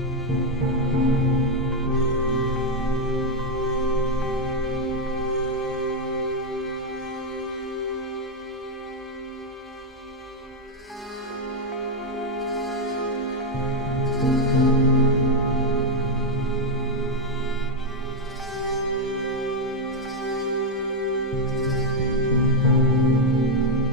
Música